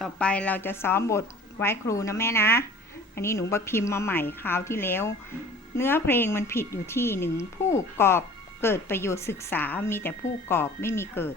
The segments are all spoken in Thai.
ต่อไปเราจะซ้อมบทไหว้ครูนะแม่นะ อันนี้หนูไปพิมพ์มาใหม่คราวที่แล้ว เนื้อเพลงมันผิดอยู่ที่หนึ่งผู้กอบเกิดประโยชน์ศึกษามีแต่ผู้กอบไม่มีเกิด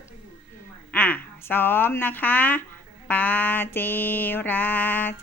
อะ ซ้อมนะคะ ปาเจรา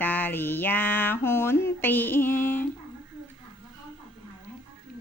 จาริยาโหนติ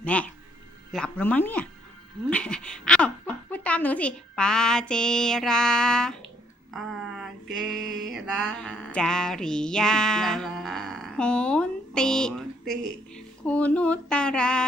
แม่หลับแล้วมั้งเนี่ย อ้าว พูดตามหนูสิ ปาเจรา อาเกราจาริยาลาโหนติโหติคุณุตรา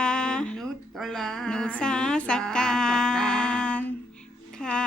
นุตตลานุสาสการข้า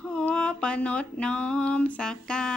ขอประนดน้อมสักกา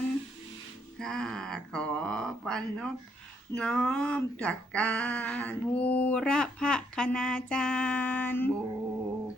รข้าขอปนบน้อมจักการบูรพคณาจารย์บู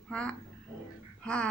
พระ ภา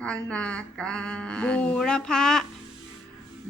คณาการบูรพ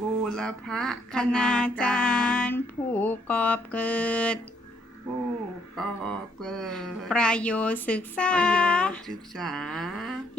บูรพะคณาจารย์ ผู้กอบเกิด ผู้ก่อเกิด ประโยชน์ศึกษา ประโยชน์ศึกษา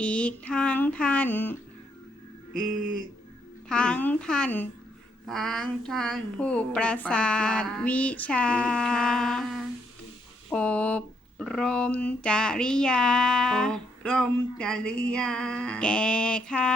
อีกทั้งท่าน อีกทั้งท่านทางท่าน ผู้ประสาทวิชา อบรมจริยาอบ รมจริยา แก่ข้า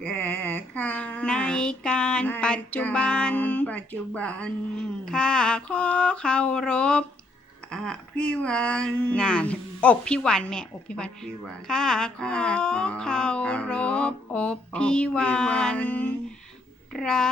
แก่ข้าในการปัจจุบันในการปัจจุบัน ข้าขอเคารพอภิวันนานอบพิวันแม่อบพิวันอภิวันข้าขอเคารพอบพิวันระ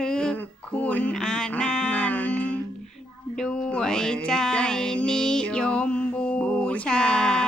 ลึกคุณอานันต์ด้วยใจนิยมบูชาขอ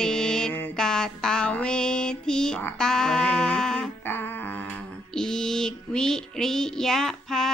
เดชกาตาเวทิตาเวทิตา อีกวิริยะภา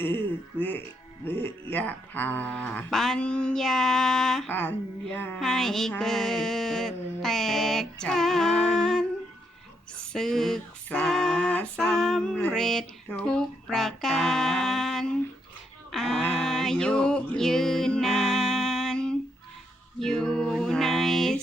อึกวิวิยะภา ปัญญา ปัญญา ให้เกิดแตกฉานศึกษาสำเร็จทุกประการ อายุยืนนานอยู่ใน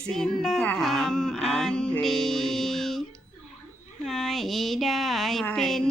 ศีลธรรมอันดี ให้ได้เป็น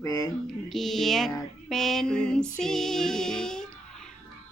เป็นเกียรติเป็นสี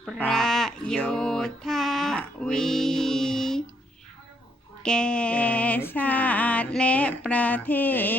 ประโยชน์ทวี แก่ชาติและประเท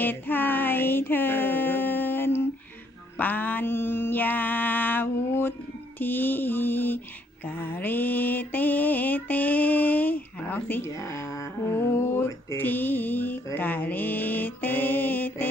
ศไทยเทิน ปัญญาวุฒิ องสิปัญญาวุฒิกาเรเตเต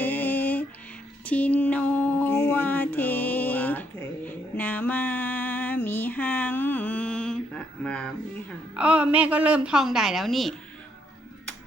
ทินโนวาเทเทนามามิหังนะมามิหังอ้อแม่ก็เริ่มท่องได้แล้วนี่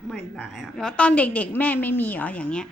ไม่ได้อะแล้วตอนเด็กๆ แม่ไม่มีเหรออย่างเงี้ย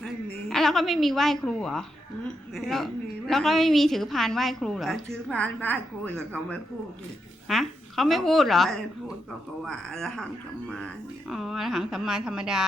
ไม่มีแล้วเราก็ไม่มีไหว้ครูเหรออืมไม่แล้วมีแล้วก็ไม่มีถือพานไหว้ครูเหรอแล้วถือพานได้คุยแล้วก็ไม่พูดอีกฮะ เขาไม่พูดเหรอ ไม่ได้พูดก็ก็ว่าอรหังสัมมาเนี่ยอ๋ออรหังสัมมาธรรมดา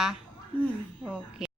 อืม โอเค